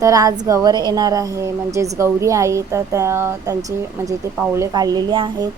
तर आज गवर येणार आहे. म्हणजेच गौरी आई तर त्या त्यांची म्हणजे ते पावले काढलेली आहेत.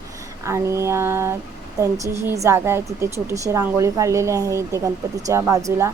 आणि त्यांची ही जागा आहे. तिथे छोटीशी रांगोळी काढलेली आहे. इथे गणपतीच्या बाजूला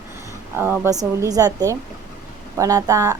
बसवली जाते. पण आता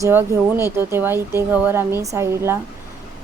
जेव्हा घेऊन येतो तेव्हा इथे गवर आम्ही साईडला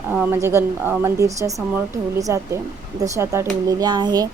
म्हणजे गण मंदिरच्या समोर ठेवली जाते. जशी आता ठेवलेली आहे.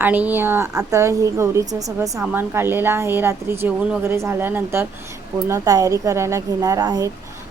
आणि आता हे गौरीचं सगळं सामान काढलेलं आहे. रात्री जेवण वगैरे झाल्यानंतर पूर्ण तयारी करायला घेणार आहेत.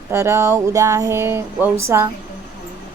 तर उद्या आहे वौसा.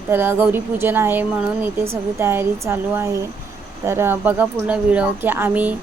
तर गौरीपूजन आहे म्हणून इथे सगळी तयारी चालू आहे. तर बघा पूर्ण व्हिडिओ की आम्ही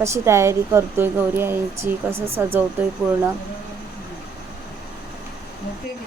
कशी तयारी करतो आहे गौरी आईची कसं सजवतो आहे पूर्ण.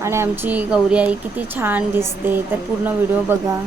आणि आमची गौरी आई किती छान दिसते. तर पूर्ण व्हिडिओ बघा.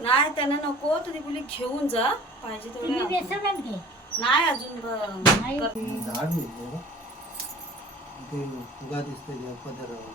नाही त्यांना नको तरी बोली घेऊन जा. पाहिजे तुम्ही तेवढं आणते नाही अजून ब- नाही. कर- झाड होतं ते फुगा दिसतोय या पदरावर.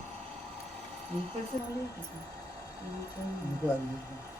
नको आली. हा,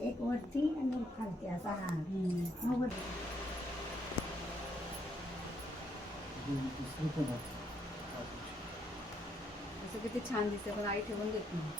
एक वरती आणि एक खालती असा हा मग किती छान दिसते पण आई ठेवून देत नाही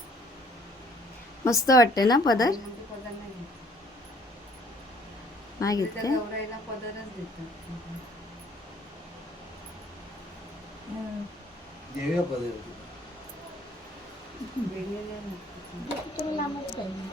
मस्त वाटते ना पदर? नाही घेत. नाही घेत त्या काय? गौराईला पदरच देतात. हं. देऊया पदर होती. तुम्ही लांबच पाहिजे ना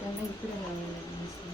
त्याला इकडे जावं लागेल.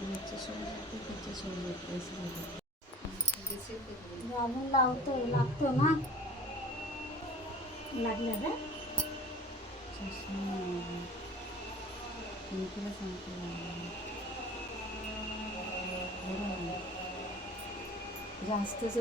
ह्याच्या समोर जाते त्याच्या असं लावतो लागतो ना लागलं का चष्मा मी तुला सांगते. जास्तच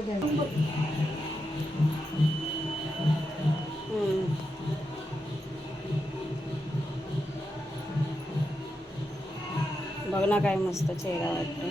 बघ ना काय मस्त चेहरा वाटतो.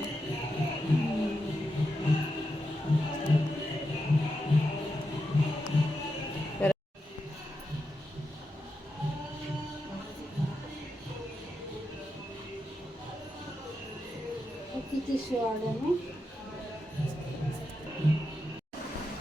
किती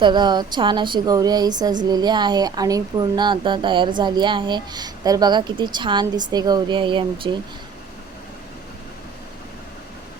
तर छान अशी गौरी आई सजलेली आहे आणि पूर्ण आता तयार झाली आहे. तर बघा किती छान दिसते गौरी आई आमची.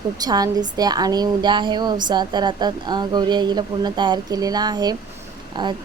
खूप छान दिसते आणि उद्या आहे वौसा तर आता गौरी आईला पूर्ण तयार केलेला आहे.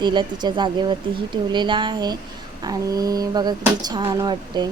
तिला तिच्या जागेवरतीही ठेवलेलं आहे आणि बघा किती छान वाटते.